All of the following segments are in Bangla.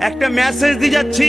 একটা মেসেজ দিয়ে যাচ্ছি।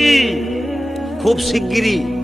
খুব শিগগিরই।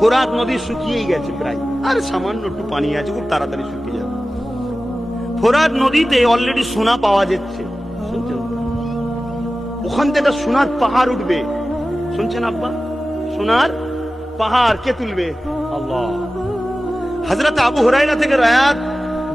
ফোরাত নদী শুকিয়েই গেছে প্রায়। আর সামান্য একটু পানি আছে, খুব তাড়াতাড়ি শুকিয়ে যাবে। ফোরাত নদীতে অলরেডি সোনা পাওয়া যাচ্ছে। ওখান থেকে একটা সোনার পাহাড় উঠবে। শুনছেন আব্বা? সোনার পাহাড় কে তুলবে? আল্লাহ। হজরত আবু হুরাইরা থেকে রায়াত,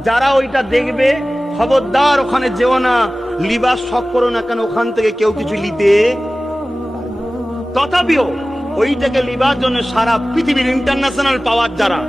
যারা ওইটা দেখবে, খবরদার ওখানে যেও না। লিবাস শখ করো না কেন? ওখান থেকে কেউ কিছু নিতে? তথাপিও ওইটাকে লিবার জন্য সারা পৃথিবীর ইন্টারন্যাশনাল পাওয়ার যারা,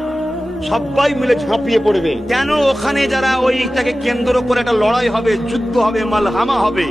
সবাই মিলে ঝাঁপিয়ে পড়বে। কেন ওখানে যারা ওইটাকে কেন্দ্র করে একটা লড়াই হবে, যুদ্ধ হবে, মালহামা হবে,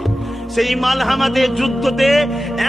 সেই মালহামাতে যুদ্ধতে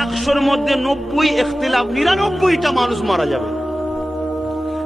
একশোর মধ্যে নব্বই এখতিলাফ নিরানব্বইটা মানুষ মারা যাবে।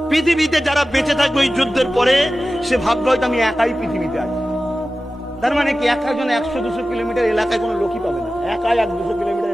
পৃথিবীতে যারা বেঁচে থাকবে ওই যুদ্ধের পরে, সে ভাববে হয়তো আমি একাই পৃথিবীতে আছি। তার মানে কি, এক একজন একশো, দুশো কিলোমিটার এলাকায় কোনো লোকই পাবে না। একা এক, দুশো কিলোমিটার